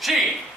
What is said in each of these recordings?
G.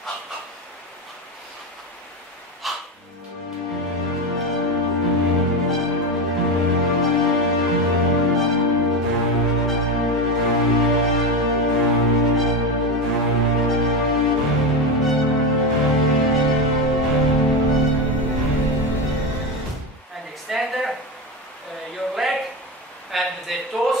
and the toes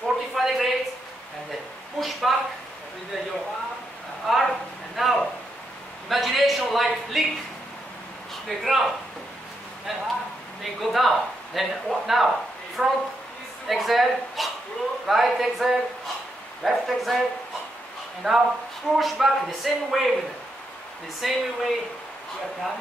45 degrees and then push back with your arm, uh, arm. And now imagination like lick the ground. And then go down. Then what now? Front exhale right exhale left exhale. And now push back the same way with it the same way you have done.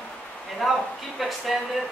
And now keep extended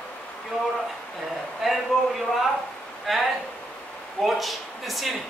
your uh, elbow, your arm, and watch the ceiling.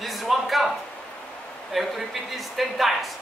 This is one count. I have to repeat this 10 times.